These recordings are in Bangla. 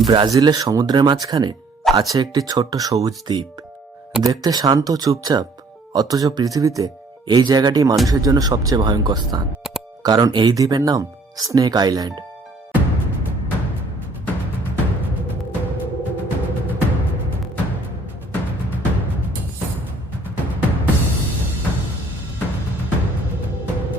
ব্রাজিলের সমুদ্রের মাঝখানে আছে একটি ছোট্ট সবুজ দ্বীপ। দেখতে শান্ত, চুপচাপ, অথচ পৃথিবীতে এই জায়গাটি মানুষের জন্য সবচেয়ে ভয়ঙ্কর স্থান। কারণ এই দ্বীপের নাম স্নেক আইল্যান্ড।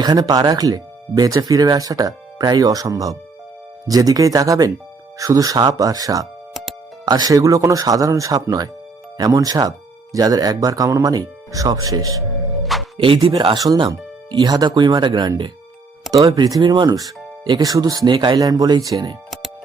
এখানে পা রাখলে বেঁচে ফিরে আসাটা প্রায়ই অসম্ভব। যেদিকেই তাকাবেন, শুধু সাপ আর সাপ। আর সেগুলো কোনো সাধারণ সাপ নয়, এমন সাপ যাদের একবার কামড় মানেই সব শেষ। এই দ্বীপের আসল নাম ইহাদা কুইমারা গ্রান্ডে। তবে পৃথিবীর মানুষ একে শুধু স্নেক আইল্যান্ড বলেই চেনে।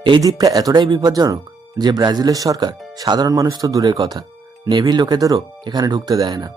এই দ্বীপটা এতটাই বিপজ্জনক যে ব্রাজিলের সরকার সাধারণ মানুষ তো দূরের কথা নেভির লোকেদেরও এখানে ঢুকতে দেয় না।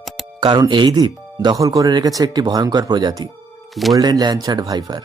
কারণ এই দ্বীপ দখল করে রেখেছে একটি ভয়ঙ্কর প্রজাতি গোল্ডেন ল্যান্ডচার্ড ভাইপার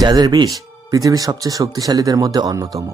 যাদের বিষ পৃথিবীর সবচেয়ে শক্তিশালীদের মধ্যে অন্যতম।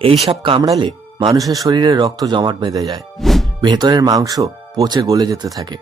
এই সাপ কামড়ালে মানুষের শরীরে রক্ত জমাট বেঁধে যায়। ভেতরের মাংস পচে গলে যেতে থাকে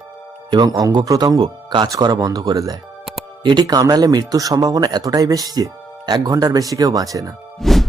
এবং অঙ্গ প্রত্যঙ্গ কাজ করা বন্ধ করে দেয়। এটি কামড়ালে মৃত্যুর সম্ভাবনা এতটাই বেশি যে এক ঘণ্টার বেশি কেউ বাঁচে না।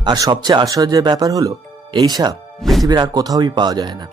আর সবচেয়ে আশ্চর্যের ব্যাপার হলো, এই সাপ পৃথিবীর আর কোথাওই পাওয়া যায় না।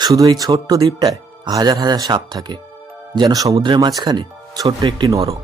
শুধু এই ছোট্ট দ্বীপটায় হাজার হাজার সাপ থাকে, যেন সমুদ্রের মাঝখানে ছোট্ট একটি নরক।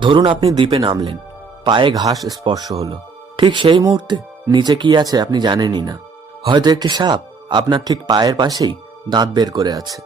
ধরুন আপনি দ্বীপে নামলেন, পায়ে ঘাস স্পর্শ হলো। ঠিক সেই মুহূর্তে নিচে কি আছে আপনি জানেনই না। হয়তো একটি সাপ আপনার ঠিক পায়ের পাশেই দাঁত বের করে আছে।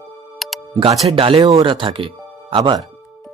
গাছের ডালেও ওরা থাকে, আবার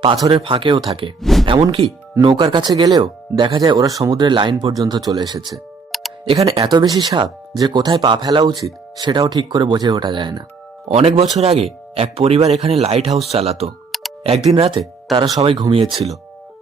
পাথরের ফাঁকেও থাকে। এমনকি নৌকার কাছে গেলেও দেখা যায় ওরা সমুদ্রের লাইন পর্যন্ত চলে এসেছে। এখানে এত বেশি সাপ যে কোথায় পা ফেলা উচিত সেটাও ঠিক করে বোঝে ওঠা যায় না। অনেক বছর আগে এক পরিবার এখানে লাইট হাউস চালাতো। একদিন রাতে তারা সবাই ঘুমিয়েছিল।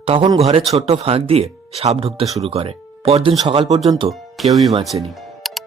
তখন ঘরের ছোট্ট ফাঁক দিয়ে সাপ ঢুকতে শুরু করে। পরদিন সকাল পর্যন্ত কেউই বাঁচেনি।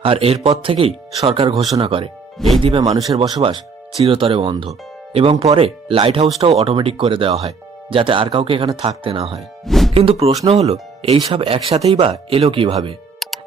আর এরপর থেকেই সরকার ঘোষণা করে, এই দ্বীপে মানুষের বসবাস চিরতরে বন্ধ। এবং পরে লাইট হাউসটাও অটোমেটিক করে দেওয়া হয়, যাতে আর কাউকে এখানে থাকতে না হয়। কিন্তু প্রশ্ন হলো, এই সব একসাথেই বা এলো কীভাবে?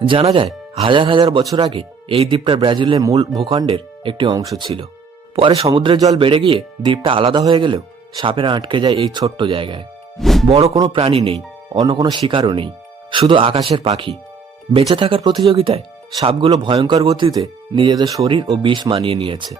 জানা যায়, হাজার হাজার বছর আগে এই দ্বীপটা ব্রাজিলের মূল ভূখণ্ডের একটি অংশ ছিল। পরে সমুদ্রের জল বেড়ে গিয়ে দ্বীপটা আলাদা হয়ে গেলেও সাপেরা আটকে যায় এই ছোট্ট জায়গায়। বড় কোনো প্রাণী নেই, অন্য কোনো শিকারও নেই, শুধু আকাশের পাখি। বেঁচে থাকার প্রতিযোগিতায় সাপগুলো ভয়ঙ্কর গতিতে নিজেদের শরীর ও বিষ মানিয়ে নিয়েছে।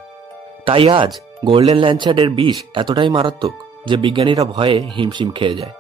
তাই আজ গোল্ডেন ল্যান্ডচার্ডের বিষ এতটাই মারাত্মক যে বিজ্ঞানীরা ভয়ে হিমশিম খেয়ে যায়।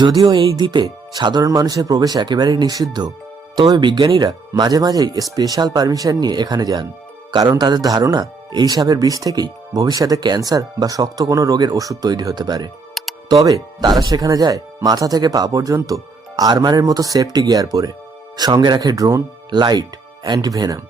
যদিও এই দ্বীপে সাধারণ মানুষের প্রবেশ একেবারেই নিষিদ্ধ, তবে বিজ্ঞানীরা মাঝে মাঝেই স্পেশাল পারমিশন নিয়ে এখানে যান, কারণ তাদের ধারণা এই সাপের বিষ থেকেই ভবিষ্যতে ক্যান্সার বা শক্ত কোনো রোগের ওষুধ তৈরি হতে পারে। তবে তারা সেখানে যায় মাথা থেকে পা পর্যন্ত আর্মারের মতো সেফটি গিয়ার পরে। সঙ্গে রাখে ড্রোন, লাইট অ্যান্টিভেনাম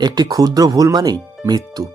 একটি ক্ষুদ্র ভুল মানেই মৃত্যু।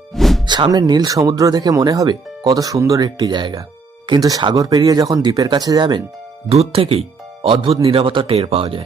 সামনে নীল সমুদ্র দেখে মনে হবে কত সুন্দর একটি জায়গা। কিন্তু সাগর পেরিয়ে যখন দ্বীপের কাছে যাবেন, দূর থেকেই অদ্ভুত নিরাপত্তা টের পাওয়া যায়।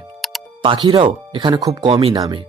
পাখিরাও এখানে খুব কমই নামে।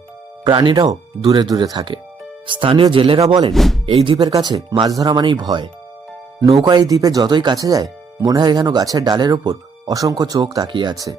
প্রাণীরাও দূরে দূরে থাকে। স্থানীয় জেলেরা বলেন, এই দ্বীপের কাছে মাছ ধরা মানেই ভয়। নৌকা এই দ্বীপে যতই কাছে যায় মনে হয় যেন গাছের ডালের ওপর অসংখ্য চোখ তাকিয়ে আছে।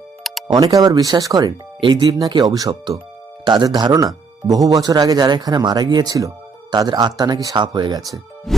অনেকে আবার বিশ্বাস করেন, এই দ্বীপ নাকি অভিশপ্ত। তাদের ধারণা, বহু বছর আগে যারা এখানে মারা গিয়েছিল, তাদের আত্মা নাকি সাপ হয়ে গেছে।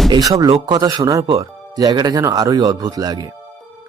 এইসব লোক কথা শোনার পর জায়গাটা যেন আরোই অদ্ভুত লাগে।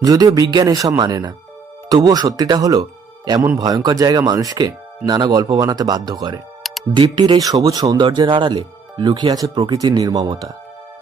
যদিও বিজ্ঞান এসব মানে না, তবুও সত্যিটা হলো, এমন ভয়ঙ্কর জায়গা মানুষকে নানা গল্প বানাতে বাধ্য করে। দ্বীপটির এই সবুজ সৌন্দর্যের আড়ালে লুকিয়ে আছে প্রকৃতির নির্মমতা।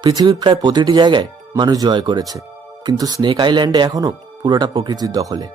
পৃথিবীর প্রায় প্রতিটি জায়গায় মানুষ জয় করেছে। কিন্তু স্নেক আইল্যান্ডে এখনও পুরোটা প্রকৃতির দখলে।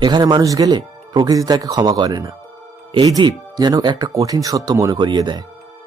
এখানে মানুষ গেলে প্রকৃতি তাকে ক্ষমা করে না। এই দ্বীপ যেন একটা কঠিন সত্য মনে করিয়ে দেয়।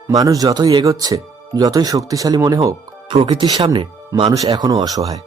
মানুষ যতই এগোচ্ছে, যতই শক্তিশালী মনে হোক, প্রকৃতির সামনে মানুষ এখনও অসহায়।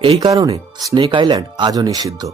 এই কারণে স্নেক আইল্যান্ড আজও নিষিদ্ধ।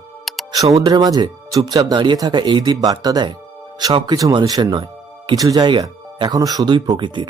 সমুদ্রের মাঝে চুপচাপ দাঁড়িয়ে থাকা এই দ্বীপ বার্তা দেয়, সবকিছু মানুষের নয়, কিছু জায়গা এখনও শুধুই প্রকৃতির।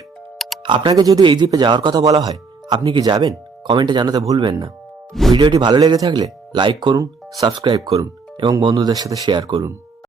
আপনাকে যদি এই দ্বীপে যাওয়ার কথা বলা হয়, আপনি কি যাবেন? কমেন্টে জানাতে ভুলবেন না। ভিডিওটি ভালো লেগে থাকলে লাইক করুন সাবস্ক্রাইব করুন এবং বন্ধুদের সাথে শেয়ার করুন।